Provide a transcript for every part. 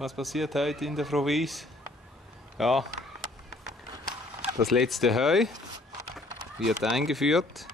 Was passiert heute in der Provinz? Ja, das letzte Heu wird eingeführt.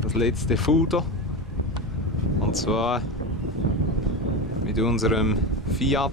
Das letzte Fuder. Und zwar mit unserem Fiat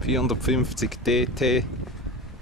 450 DT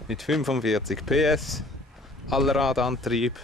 mit 45 PS, Allradantrieb.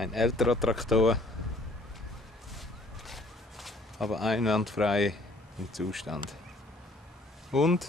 Ein älterer Traktor, aber einwandfrei im Zustand. Und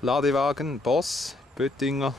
Ladewagen Boss Böttinger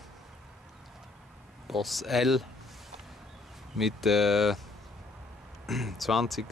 Boss L mit äh, 20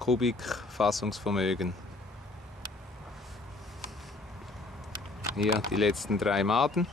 Kubik Fassungsvermögen. Hier die letzten drei Maden.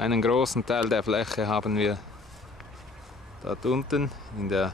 Einen großen Teil der Fläche haben wir dort unten in der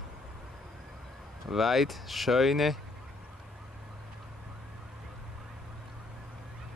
Weidscheune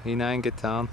hineingetan.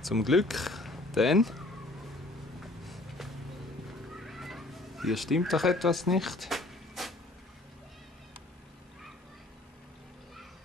Zum Glück, denn hier stimmt doch etwas nicht.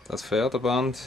Das Förderband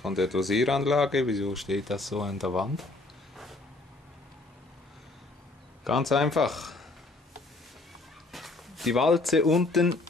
von der Dosieranlage, wieso steht das so an der Wand? Ganz einfach. Die Walze unten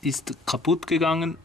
ist kaputt gegangen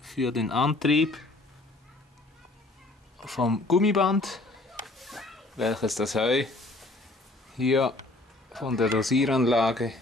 für den Antrieb vom Gummiband, welches das Heu hier von der Dosieranlage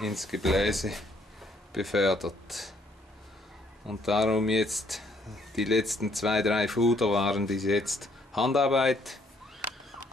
ins Gebläse befördert. Und darum jetzt die letzten zwei, drei Fuder waren bis jetzt Handarbeit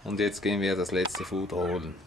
und jetzt gehen wir das letzte Fuder holen.